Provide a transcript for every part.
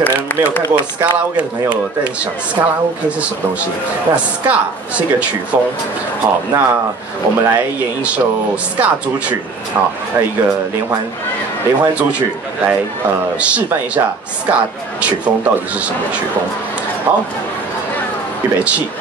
可能没有看过 Scarla OK 的朋友在想 Scarla OK 是什么东西？那 Scar 是一个曲风，好，那我们来演一首 Scar 组曲，啊，那一个连环连环组曲，来呃示范一下 Scar 曲风到底是什么曲风。好，预备起。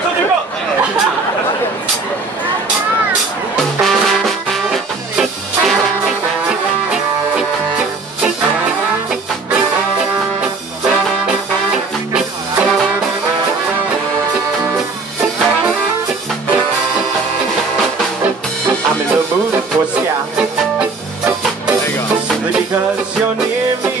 Because you're near me.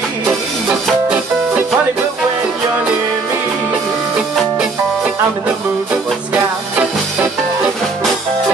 Funny, but when you're near me, I'm in the mood for sky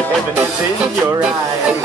Heaven is in your eyes,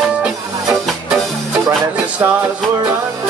bright as the stars were under.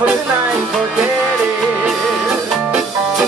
For tonight, forget it.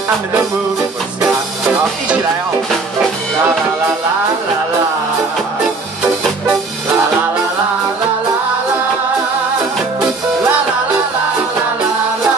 I'm in the mood for ska. 好，一起来哦！啦啦啦啦啦啦。啦啦啦啦啦啦啦，啦啦啦啦啦啦啦，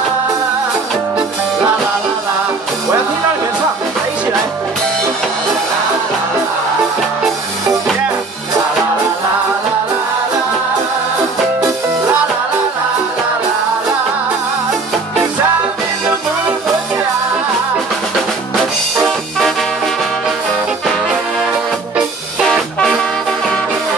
啦啦啦啦，我要听到你们唱，来一起来。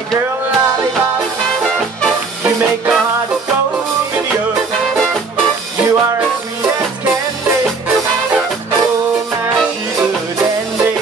My girl, lollipop, you make my heart go up. You are as sweet as candy. Oh, my good dandy.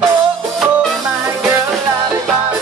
Oh, oh, my girl, lollipop.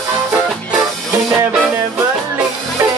You never, never leave me.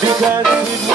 Because